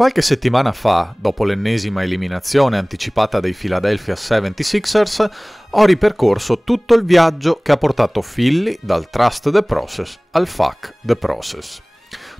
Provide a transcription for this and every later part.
Qualche settimana fa, dopo l'ennesima eliminazione anticipata dei Philadelphia 76ers, ho ripercorso tutto il viaggio che ha portato Philly dal Trust the Process al Fuck the Process.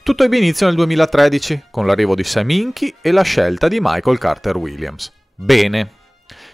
Tutto ebbe inizio nel 2013 con l'arrivo di Sam Inky e la scelta di Michael Carter Williams. Bene.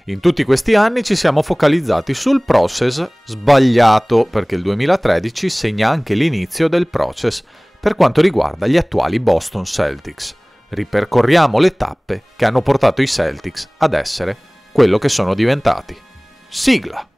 In tutti questi anni ci siamo focalizzati sul process sbagliato perché il 2013 segna anche l'inizio del process per quanto riguarda gli attuali Boston Celtics ripercorriamo le tappe che hanno portato i Celtics ad essere quello che sono diventati. Sigla!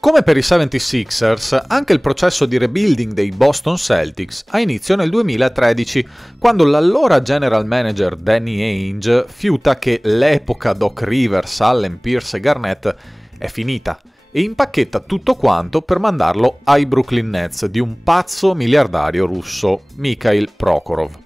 Come per i 76ers, anche il processo di rebuilding dei Boston Celtics ha inizio nel 2013, quando l'allora general manager Danny Ainge fiuta che l'epoca Doc Rivers, Allen Pierce e Garnett è finita e impacchetta tutto quanto per mandarlo ai Brooklyn Nets di un pazzo miliardario russo, Mikhail Prokhorov.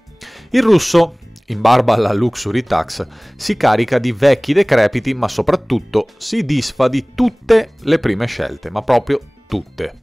Il russo, in barba alla luxury tax, si carica di vecchi decrepiti, ma soprattutto si disfa di tutte le prime scelte, ma proprio tutte.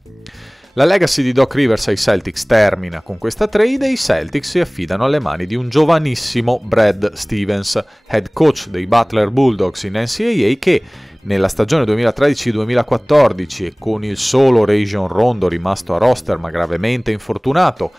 La legacy di Doc Rivers ai Celtics termina con questa trade e i Celtics si affidano alle mani di un giovanissimo Brad Stevens, head coach dei Butler Bulldogs in NCAA che nella stagione 2013-2014 e con il solo Region Rondo rimasto a roster ma gravemente infortunato,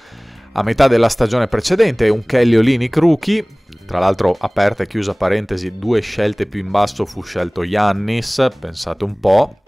a metà della stagione precedente un Kelly Olinick rookie, tra l'altro aperta e chiusa parentesi, due scelte più in basso fu scelto Yannis, pensate un po',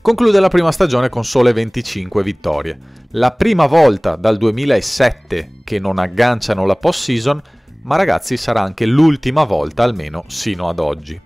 conclude la prima stagione con sole 25 vittorie. La prima volta dal 2007 che non agganciano la post-season, ma ragazzi sarà anche l'ultima volta almeno sino ad oggi.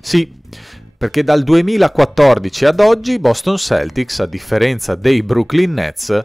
Sì, perché dal 2014 ad oggi Boston Celtics, a differenza dei Brooklyn Nets,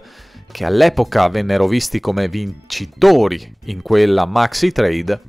che all'epoca vennero visti come vincitori in quella maxi trade,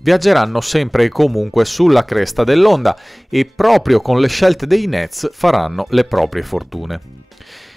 viaggeranno sempre e comunque sulla cresta dell'onda e proprio con le scelte dei Nets faranno le proprie fortune.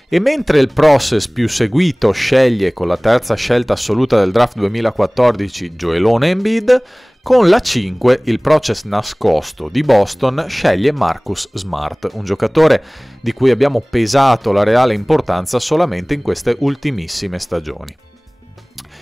E mentre il process più seguito sceglie con la terza scelta assoluta del draft 2014 Joelone Embiid, con la 5 il process nascosto di Boston sceglie Marcus Smart, un giocatore di cui abbiamo pesato la reale importanza solamente in queste ultimissime stagioni.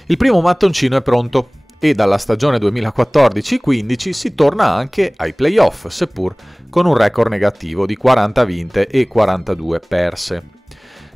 Il primo mattoncino è pronto e dalla stagione 2014-15 si torna anche ai playoff, seppur con un record negativo di 40 vinte e 42 perse.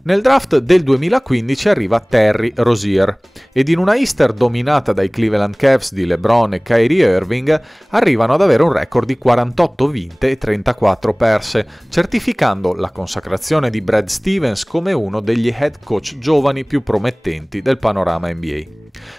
Nel draft del 2015 arriva Terry Rozier ed in una Easter dominata dai Cleveland Cavs di LeBron e Kyrie Irving arrivano ad avere un record di 48 vinte e 34 perse, certificando la consacrazione di Brad Stevens come uno degli head coach giovani più promettenti del panorama NBA.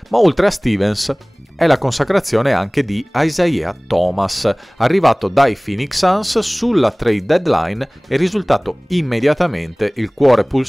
Ma oltre a Stevens, è la consacrazione anche di Isaiah Thomas, arrivato dai Phoenix Suns sulla trade deadline e risultato immediatamente il cuore pulsante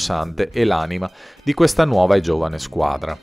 e l'anima di questa nuova e giovane squadra.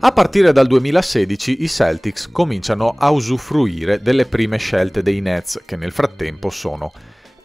A partire dal 2016 i Celtics cominciano a usufruire delle prime scelte dei Nets che nel frattempo sono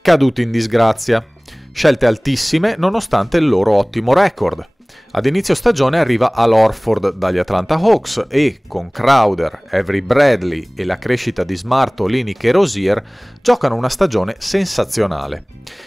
caduti in disgrazia. Scelte altissime nonostante il loro ottimo record. Ad inizio stagione arriva Al Orford dagli Atlanta Hawks e, con Crowder, Avery Bradley e la crescita di Smart, Olinick e Rosier, giocano una stagione sensazionale.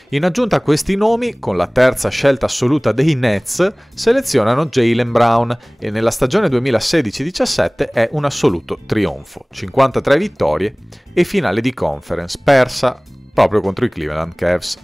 In aggiunta a questi nomi, con la terza scelta assoluta dei Nets, selezionano Jalen Brown e nella stagione 2016-17 è un assoluto trionfo, 53 vittorie e finale di conference persa proprio contro i Cleveland Cavs.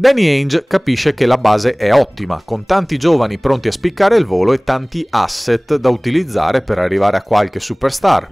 Danny Ainge capisce che la base è ottima, con tanti giovani pronti a spiccare il volo e tanti asset da utilizzare per arrivare a qualche superstar.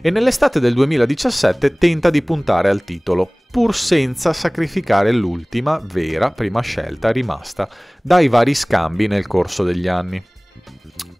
E nell'estate del 2017 tenta di puntare al titolo, pur senza sacrificare l'ultima vera prima scelta rimasta dai vari scambi nel corso degli anni.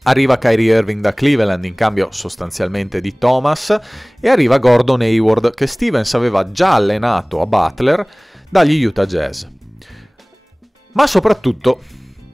Arriva Kyrie Irving da Cleveland in cambio sostanzialmente di Thomas e arriva Gordon Hayward che Stevens aveva già allenato a Butler dagli Utah Jazz. Ma soprattutto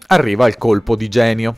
arriva il colpo di genio.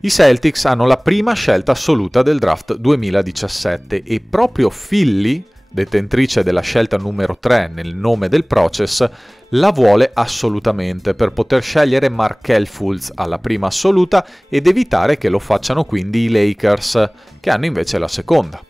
I Celtics hanno la prima scelta assoluta del draft 2017 e proprio Philly, detentrice della scelta numero 3 nel nome del process, la vuole assolutamente per poter scegliere Markel Fultz alla prima assoluta ed evitare che lo facciano quindi i Lakers, che hanno invece la seconda.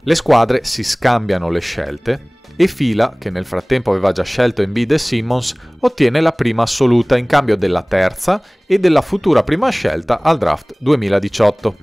Le squadre si scambiano le scelte e Fila, che nel frattempo aveva già scelto Embiid e Simmons, ottiene la prima assoluta in cambio della terza e della futura prima scelta al draft 2018.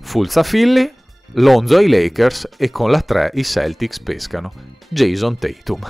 Fulza Philly, Lonzo ai Lakers e con la 3 i Celtics pescano Jason Tatum.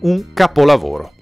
Un capolavoro.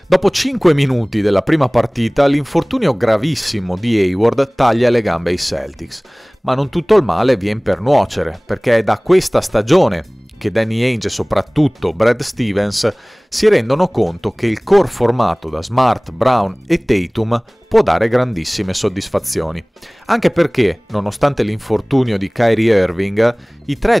Dopo 5 minuti della prima partita, l'infortunio gravissimo di Hayward taglia le gambe ai Celtics, ma non tutto il male viene per nuocere, perché è da questa stagione che Danny Ainge e soprattutto Brad Stevens si rendono conto che il core formato da Smart, Brown e Tatum può dare grandissime soddisfazioni. Anche perché, nonostante l'infortunio di Kyrie Irving, i tre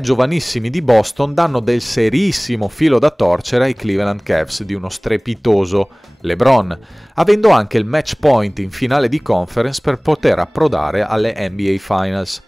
giovanissimi di Boston danno del serissimo filo da torcere ai Cleveland Cavs di uno strepitoso LeBron, avendo anche il match point in finale di conference per poter approdare alle NBA Finals.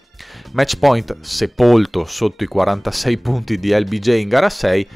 Match point sepolto sotto i 46 punti di LBJ in gara 6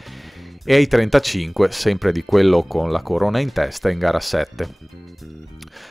e ai 35, sempre di quello con la corona in testa, in gara 7.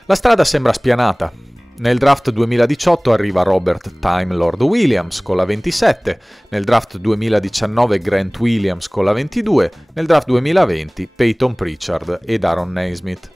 La strada sembra spianata. Nel draft 2018 arriva Robert Time Lord Williams con la 27, nel draft 2019 Grant Williams con la 22, nel draft 2020 Peyton Pritchard ed Aaron Naismith.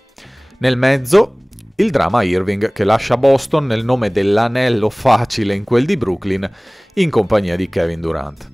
Nel mezzo il dramma Irving che lascia Boston nel nome dell'anello facile in quel di Brooklyn in compagnia di Kevin Durant.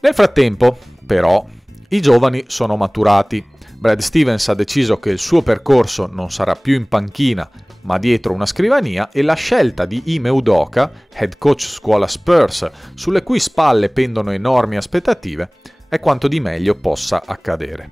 Nel frattempo, però, i giovani sono maturati. Brad Stevens ha deciso che il suo percorso non sarà più in panchina, ma dietro una scrivania e la scelta di Ime Udoka, head coach scuola Spurs, sulle cui spalle pendono enormi aspettative, è quanto di meglio possa accadere.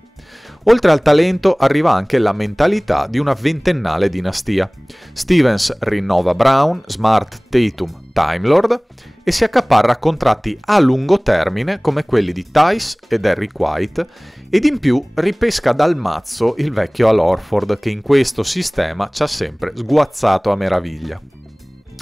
Oltre al talento arriva anche la mentalità di una ventennale dinastia. Stevens rinnova Brown, Smart, Tatum, Time Lord e si accaparra contratti a lungo termine come quelli di Tice e Derrick White ed in più ripesca dal mazzo il vecchio Al Orford che in questo sistema ci ha sempre sguazzato a meraviglia.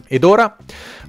Ed ora,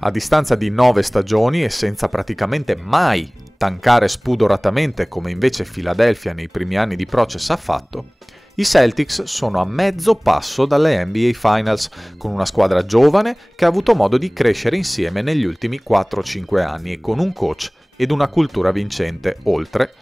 a distanza di nove stagioni e senza praticamente mai tankare spudoratamente come invece Philadelphia nei primi anni di Process ha fatto, i Celtics sono a mezzo passo dalle NBA Finals, con una squadra giovane che ha avuto modo di crescere insieme negli ultimi 4-5 anni e con un coach ed una cultura vincente, oltre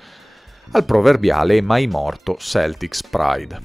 al proverbiale e mai morto Celtics Pride.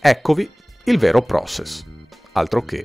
Eccovi il vero process, altro che